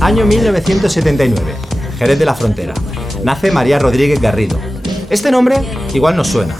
Año 1979, Jerez de la Frontera. Nace María Rodríguez Garrido. Este nombre igual nos suena,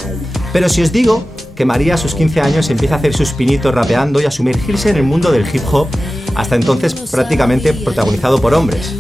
pero si os digo que María a sus 15 años empieza a hacer sus pinitos rapeando y a sumergirse en el mundo del hip hop, hasta entonces prácticamente protagonizado por hombres.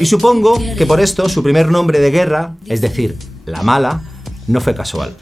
Y supongo que por esto su primer nombre de guerra, es decir, La Mala, no fue casual.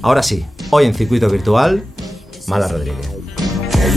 Ahora sí, hoy en Circuito Virtual, Mala Rodríguez.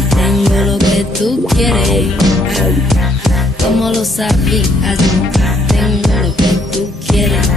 Tengo lo que tú quieres, como lo sabías, tengo lo que tú quieres.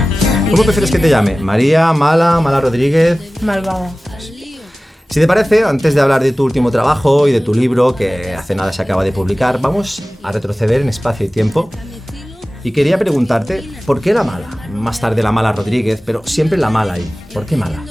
¿Cómo prefieres que te llame? ¿María, Mala, Mala Rodríguez? Malvada. Si te parece, antes de hablar de tu último trabajo y de tu libro que hace nada se acaba de publicar, vamos a retroceder en espacio y tiempo. Y quería preguntarte, ¿por qué la mala? Más tarde la mala Rodríguez, pero siempre la mala ahí. ¿Por qué mala?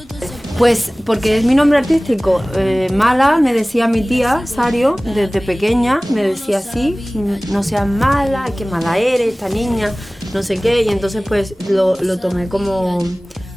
Pues porque es mi nombre artístico. Eh, mala, me decía mi tía, Sario, desde pequeña, me decía así, "Mm, no seas mala, qué mala eres, esta niña, no sé qué. Y entonces pues lo, lo tomé como,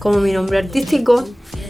como mi nombre artístico.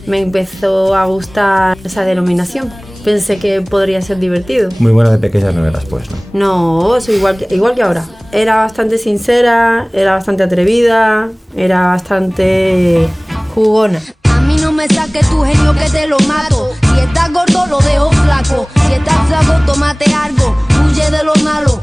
Me empezó a gustar esa denominación. Pensé que podría ser divertido. Muy bueno de pequeña no eras, pues, ¿no? No, soy igual que, igual que ahora. Era bastante sincera, era bastante atrevida, era bastante jugona. A mí no me saques tu genio que te lo mato. Si estás gordo, lo dejo flaco. Si estás flaco, tómate algo. Huye de lo malo.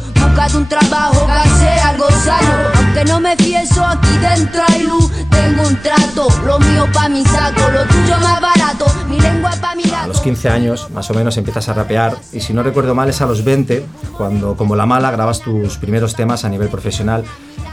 Un trabajo que sea algo sano. Aunque no me fieso, aquí dentro hay luz. Tengo un trato. Lo mío pa' mi saco. Lo tuyo más barato. Mi lengua pa' mi A los 15 años, más o menos, empiezas a rapear y si no recuerdo mal es a los 20 cuando, como La Mala, grabas tus primeros temas a nivel profesional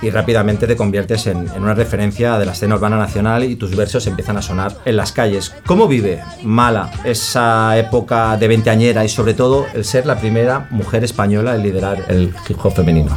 y rápidamente te conviertes en, en una referencia de la escena urbana nacional y tus versos empiezan a sonar en las calles. ¿Cómo vive Mala esa época de veinteañera y sobre todo el ser la primera mujer española en liderar el hip hop femenino?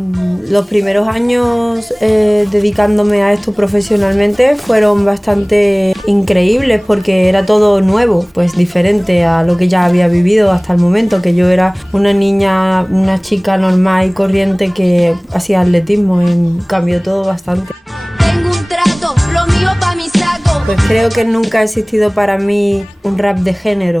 Los primeros años eh, dedicándome a esto profesionalmente fueron bastante increíbles porque era todo nuevo, pues diferente a lo que ya había vivido hasta el momento, que yo era una niña, una chica normal y corriente que hacía atletismo, en cambio todo bastante. Tengo un trato. Lo mío pa' mi saco. Pues creo que nunca ha existido para mí un rap de género,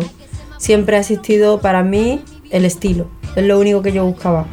siempre ha existido para mí el estilo, es lo único que yo buscaba.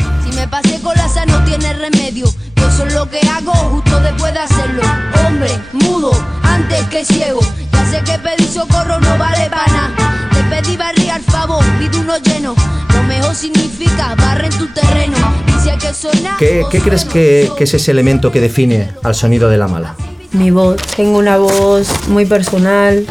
Me pasé con la sal no tiene remedio. Yo soy lo que hago justo después de hacerlo. Hombre, mudo, antes que ciego. Ya sé que pedir socorro no vale para nada. Te pedí barrir al favor, pide uno lleno. Lo mejor significa barre en tu terreno. Y si hay que sonar. ¿Qué, qué crees que, que es ese elemento que define al sonido de La Mala? Mi voz, tengo una voz muy personal,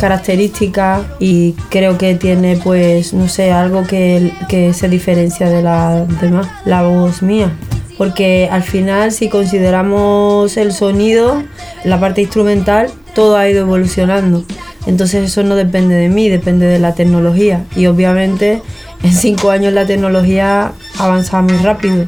característica y creo que tiene pues, no sé, algo que, que se diferencia de la demás, la voz mía. Porque al final si consideramos el sonido, la parte instrumental, todo ha ido evolucionando. Entonces eso no depende de mí, depende de la tecnología. Y obviamente en cinco años la tecnología avanza muy rápido.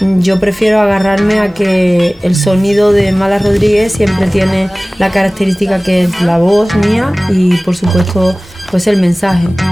Yo prefiero agarrarme a que el sonido de Mala Rodríguez siempre tiene la característica que es la voz mía y por supuesto pues el mensaje. Tu.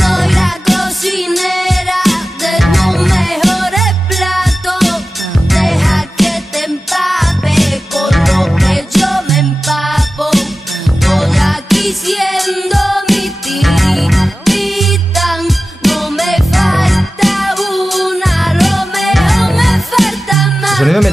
Soy la cocinera de tus mejores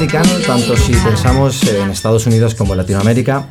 americano, tanto si pensamos en Estados Unidos como en Latinoamérica,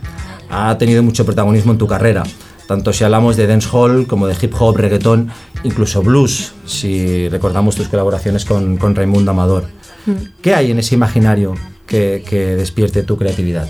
ha tenido mucho protagonismo en tu carrera. Tanto si hablamos de dancehall como de hip hop, reggaetón, incluso blues, si recordamos tus colaboraciones con, con Raimundo Amador. ¿Qué hay en ese imaginario que, que despierte tu creatividad?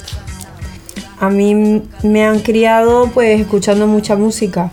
A mí me han criado pues escuchando mucha música.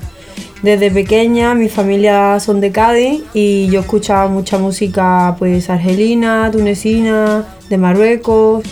Desde pequeña mi familia son de Cádiz y yo escuchaba mucha música pues argelina, tunecina, de Marruecos,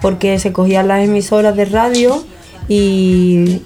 porque se cogían las emisoras de radio y,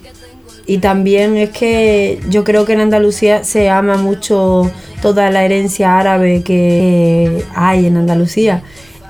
y también es que yo creo que en Andalucía se ama mucho toda la herencia árabe que hay en Andalucía.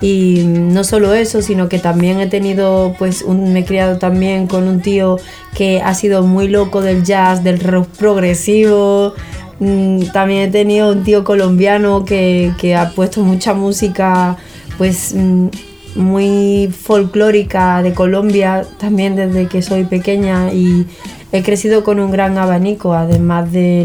Y no solo eso, sino que también he tenido, pues, un, me he criado también con un tío que ha sido muy loco del jazz, del rock progresivo, Mm, también he tenido un tío colombiano que, que ha puesto mucha música, pues mm, muy folclórica de Colombia, también desde que soy pequeña y he crecido con un gran abanico, además de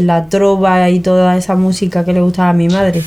la trova y toda esa música que le gustaba a mi madre.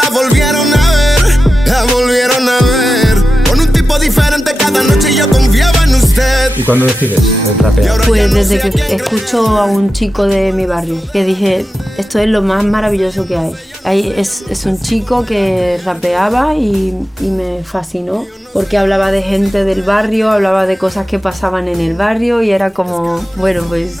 Cuándo decides rapear? Pues desde que escucho a un chico de mi barrio, que dije, esto es lo más maravilloso que hay. Ahí es, es un chico que rapeaba y, y me fascinó, porque hablaba de gente del barrio, hablaba de cosas que pasaban en el barrio y era como, bueno, pues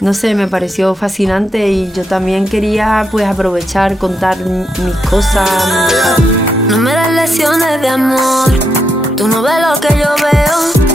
no sé, me pareció fascinante y yo también quería pues aprovechar, contar mis cosas. No me das lecciones de amor. Tú no ves lo que yo veo.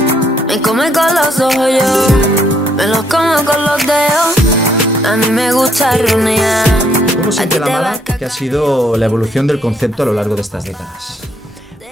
Me come con los ojos yo. Me los como con los dedos. A mí me gusta runear. ¿Cómo siente la mala que ha sido la evolución del concepto a lo largo de estas décadas?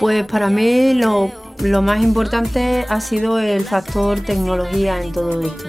Pues para mí lo, lo más importante ha sido el factor tecnología en todo esto.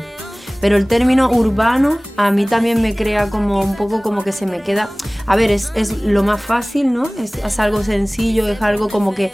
Pero el término urbano a mí también me crea como un poco como que se me queda... A ver, es, es lo más fácil, ¿no? Es, es algo sencillo, es algo como que...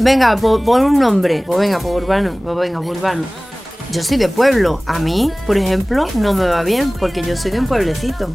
Venga, po- pon un nombre. Pues venga, pues urbano, pues venga, pues urbano. Yo soy de pueblo. A mí, por ejemplo, no me va bien porque yo soy de un pueblecito.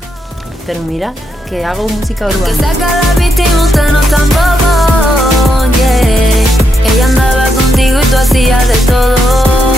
Pero mira, que hago música Que urbana. saca la víctima, usted no tampoco. Yeah. Ella andaba contigo y tú hacías de todo.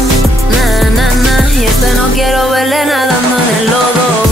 Na, na, na. Y este no quiero verle nadando en el lodo.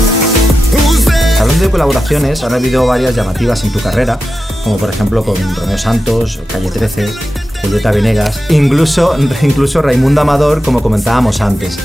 Usted Hablando de colaboraciones, han habido varias llamativas en tu carrera, como por ejemplo con Romeo Santos, Calle 13, Julieta Venegas, incluso, incluso Raimundo Amador, como comentábamos antes.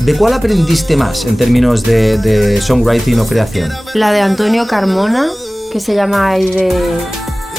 ¿De cuál aprendiste más en términos de, songwriting o creación? La de Antonio Carmona, que se llama Ay de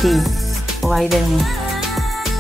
ti o Ay de mí.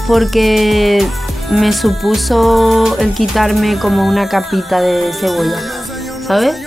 Porque me supuso el quitarme como una capita de cebolla.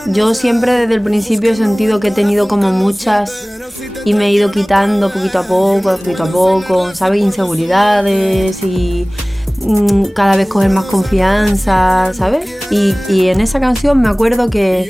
Yo siempre desde el principio he sentido que he tenido como muchas y me he ido quitando poquito a poco, poquito a poco, ¿sabes? Inseguridades y mm, cada vez coger más confianza, ¿sabes? Y, y en esa canción me acuerdo que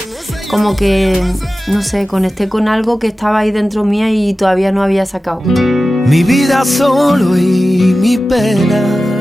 como que, no sé, conecté con algo que estaba ahí dentro mía y todavía no había sacado. Mi vida solo y mi pena.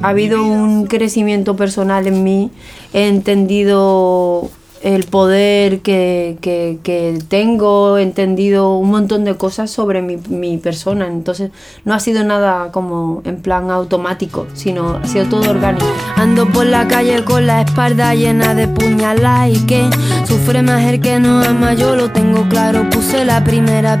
Ha habido un crecimiento personal en mí, he entendido el poder que, que- que tengo, he entendido un montón de cosas sobre mi, mi persona, entonces no ha sido nada como en plan automático, sino ha sido todo orgánico. Ando por la calle con la espalda llena de puñalas y que sufre más el que no ama, yo lo tengo claro. Puse la primera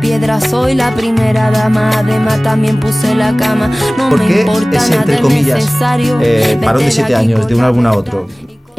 piedra, soy la primera dama, además también puse la cama. No ¿Por me qué importa ese, nada entre es comillas, necesario. eh, parón de Vete siete años de un álbum a otro?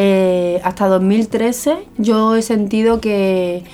Eh, hasta 2013 yo he sentido que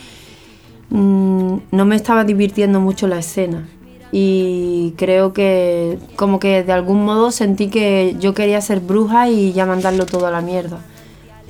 mm, no me estaba divirtiendo mucho la escena. Y creo que como que de algún modo sentí que yo quería ser bruja y ya mandarlo todo a la mierda.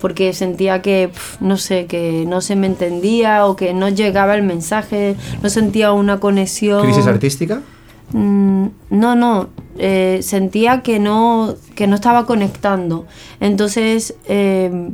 Porque sentía que no sé que no se me entendía o que no llegaba el mensaje no sentía una conexión. ¿Crisis artística? Mm, no, no. eh, sentía que no, que no estaba conectando. Entonces eh,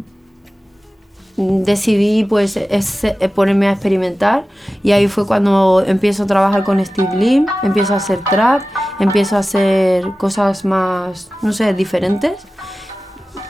decidí pues es- eh, ponerme a experimentar y ahí fue cuando empiezo a trabajar con Steve Lim, empiezo a hacer trap, empiezo a hacer cosas más, no sé, diferentes.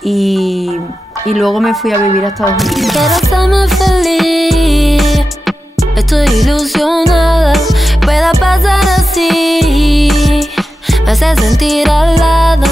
Y, y luego me fui a vivir a Estados Unidos. Estoy ilusionada, pueda pasar así. Me hace sentir al lado,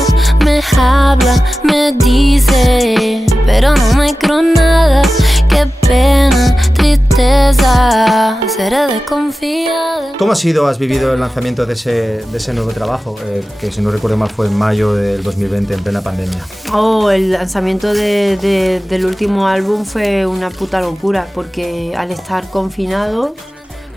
me habla, me dice, pero no me creo nada. Qué pena, tristeza, seré desconfiada. ¿Cómo ha sido, has vivido el lanzamiento de ese, de ese nuevo trabajo? eh, que si no recuerdo mal fue en mayo del 2020, en plena pandemia. Oh, el lanzamiento de- de- del último álbum fue una puta locura porque al estar confinado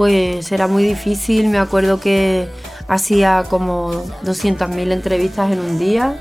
pues era muy difícil. Me acuerdo que hacía como 200.000 entrevistas en un día.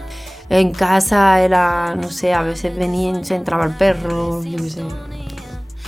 En casa era, no sé, a veces venía y se entraba el perro, yo qué sé.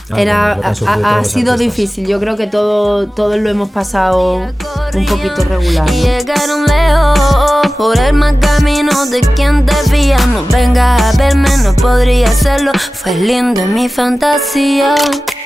Ah, Era, ha, ha sido difícil. Yo creo que todo, todos lo hemos pasado un poquito regular. Y llegaron lejos por el mal camino de quien debía. No vengas a verme, no podría hacerlo. Fue lindo en mi fantasía.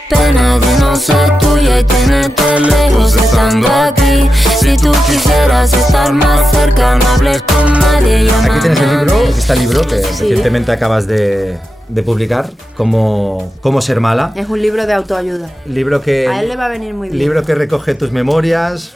Pena de no ser tuya y tenerte lejos estando aquí. Si tú quisieras estar más cerca, no hables con nadie. Aquí tienes el libro, está el libro que recientemente acabas de, de publicar, Cómo, Cómo ser mala. Es un libro de autoayuda. Libro que, A él le va a venir muy bien. libro que recoge tus memorias.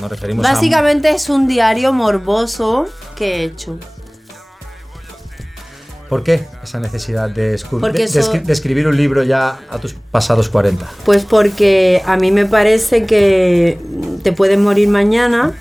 Nos referimos a... Básicamente es un diario morboso que he hecho. ¿Por qué esa necesidad de, escribir un libro ya a tus pasados 40? Pues porque a mí me parece que te puedes morir mañana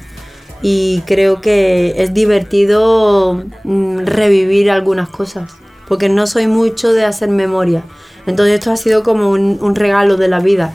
y creo que es divertido mm, revivir algunas cosas. Porque no soy mucho de hacer memoria. Entonces esto ha sido como un, un regalo de la vida.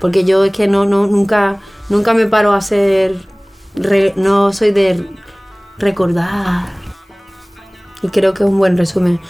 Porque yo es que no, no nunca, nunca me paro a hacer... re- no soy de recordar. Y creo que es un buen resumen.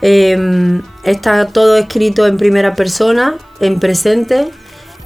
Eh, está todo escrito en primera persona, en presente.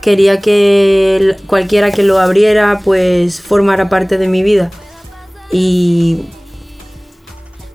Quería que cualquiera que lo abriera, pues formara parte de mi vida. Y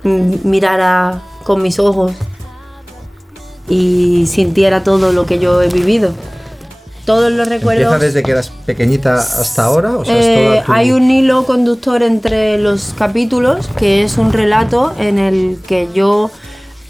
mirara con mis ojos y sintiera todo lo que yo he vivido. Todos los recuerdos. ¿Empieza desde que eras pequeñita hasta ahora? O sea, es Eh, tu- Hay un hilo conductor entre los capítulos, que es un relato en el que yo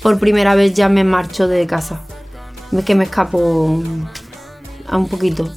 por primera vez ya me marcho de casa. Es que me escapo a un poquito.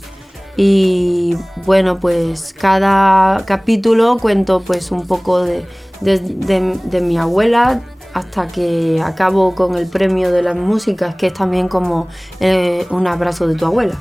Y bueno, pues cada capítulo cuento pues un poco de, de- de- de mi abuela hasta que acabo con el premio de las músicas, que es también como eh, un abrazo de tu abuela.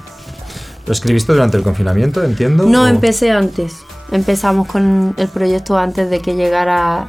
¿Lo escribiste durante el confinamiento, entiendo? No, o- empecé antes. Empezamos con el proyecto antes de que llegara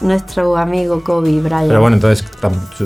nuestro amigo Kobe Bryant. Pero bueno, entonces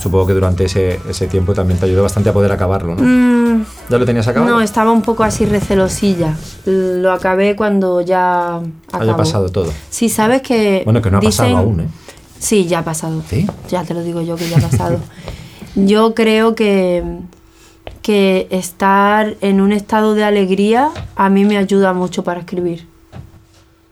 supongo que durante ese, ese tiempo también te ayudó bastante a poder acabarlo, ¿no? Mm, ¿Ya lo tenías acabado? no, estaba un poco así recelosilla. Lo acabé cuando ya Haya acabó. pasado todo. Sí, sabes que. Bueno, que no ha dicen- pasado aún, ¿eh? Sí, ya ha pasado. ¿Sí? Ya te lo digo yo que ya ha pasado. yo creo que, que estar en un estado de alegría a mí me ayuda mucho para escribir.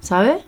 ¿Sabes?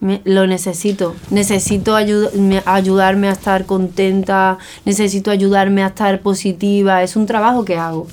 Me- lo necesito. Necesito ayu- me- ayudarme a estar contenta, necesito ayudarme a estar positiva. Es un trabajo que hago.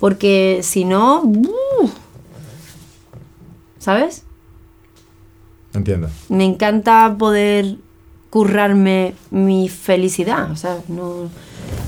Porque si no... ¡uh! ¿Sabes? Entiendo. me encanta poder currarme mi felicidad, o sea, no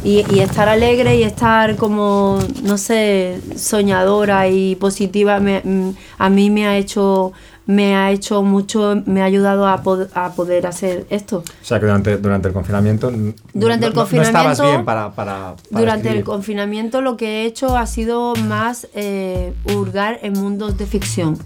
y, y estar alegre y estar como, no sé, soñadora y positiva, me- mm, a mí me ha hecho, me ha hecho mucho, me ha ayudado a, pod- a poder hacer esto. O sea, que durante, durante el confinamiento... Durante no- el no- No estabas confinamiento- bien para, para, para Durante el confinamiento lo que he hecho ha sido más eh, hurgar en mundos de ficción.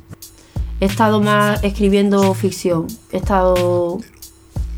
He estado más escribiendo ficción, he estado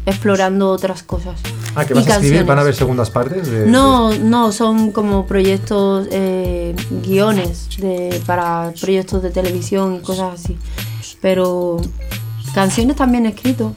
explorando otras cosas. Ah, que vas a escribir, van a haber segundas partes. de- No, no, son como proyectos, eh, guiones de, para proyectos de televisión y cosas así. Pero canciones también he escrito.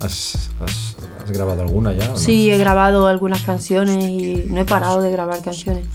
¿Has, has- has grabado alguna ya? no? Sí, he grabado algunas canciones y no he parado de grabar canciones.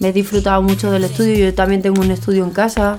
Me he disfrutado mucho del estudio, yo también tengo un estudio en casa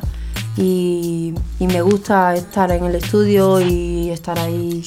y, y me gusta estar en el estudio y estar ahí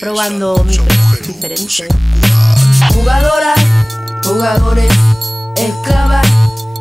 probando micros diferentes. Jugadoras, jugadores, esclavas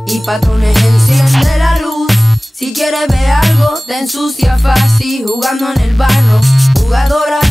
y patrones enciende la luz. Si quieres ver algo, te ensucia fácil jugando en el barro. Jugadoras,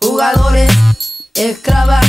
jugadores, esclavas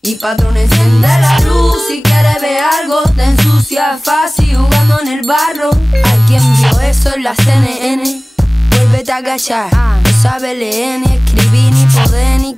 y patrones enciende la luz. Si quieres ver algo, te ensucia fácil jugando en el barro. Hay quien vio eso en la CNN. Vuélvete a agachar. No sabe leer, ni escribir,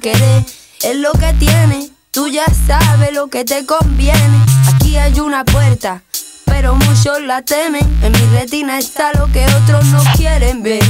querer. Es lo que tiene. Tú ya sabes lo que te conviene. Aquí hay una puerta, pero muchos la temen. En mi retina está lo que otros no quieren ver.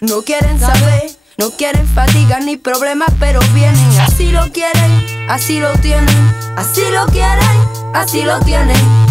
No quieren saber, no quieren fatiga ni problemas, pero vienen. Así lo quieren, así lo tienen. Así lo quieren, así lo tienen.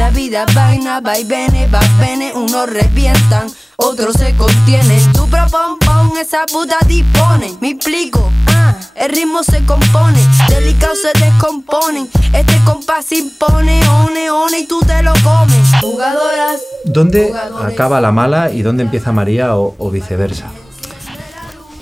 La vida vaina, va y viene, va viene, unos revientan, otros se contienen. Tu propon, pon, esa puta dispone. Me explico, ah, el ritmo se compone, delicado se descomponen. Este compás se impone, one, one, y tú te lo comes. Jugadoras. ¿Dónde jugadores. acaba la mala y dónde empieza María o, o viceversa?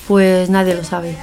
Pues nadie lo sabe.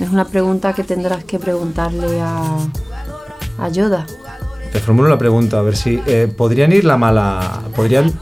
Es una pregunta que tendrás que preguntarle a, a Yoda. Te formulo la pregunta, a ver si eh, podrían ir la mala, podrían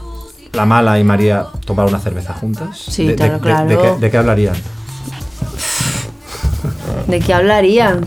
la mala y María tomar una cerveza juntas. Sí, de, claro, de- claro. de qué, de qué hablarían? ¿De qué hablarían?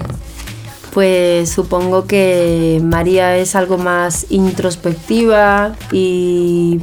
Pues supongo que María es algo más introspectiva y,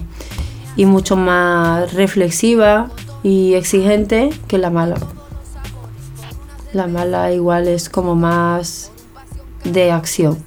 y mucho más reflexiva y exigente que la mala. La mala igual es como más de acción.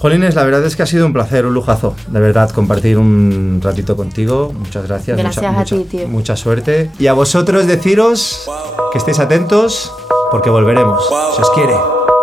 Jolines, la verdad es que ha sido un placer, un lujazo, de verdad, compartir un ratito contigo. Muchas gracias. Gracias a mucha, ti, tío. Mucha suerte. Y a vosotros deciros que estéis atentos porque volveremos. Si os quiere.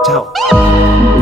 Chao.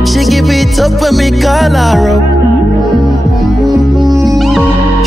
She give it up when me call her up.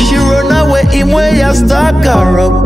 She run away him where you stalk her up.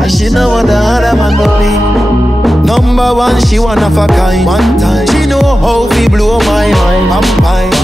And she know what the other man go be. Number one, she one of a kind. One time, she know how we blow my mind. I'm fine.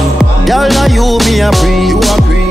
Girl, now you me a free. You agree?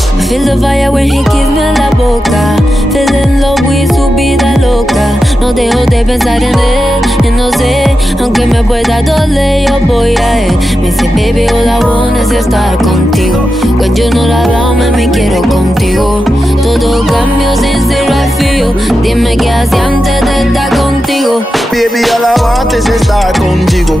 Feel the fire when he kiss me en la boca. Fell in love with su vida loca. No dejo de pensar en él, y no sé, aunque me pueda doler, yo voy a él. Me dice, baby, all I want es estar contigo. Cuando yo no la veo, me quiero contigo. Todo cambio sin ser right for you. Dime qué hacía antes de estar contigo. Baby, all I want is estar contigo.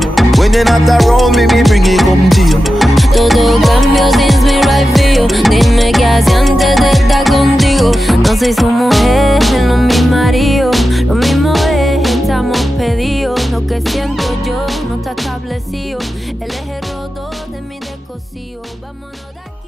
When you're not around me, me bring it you. Todo cambio sin ser right you. Dime qué hacía antes de estar contigo. No soy su mujer, no mi marido. Lo mismo es, estamos pedidos. Lo que siento yo no está establecido. El eje roto de mi descosido. Vámonos de aquí.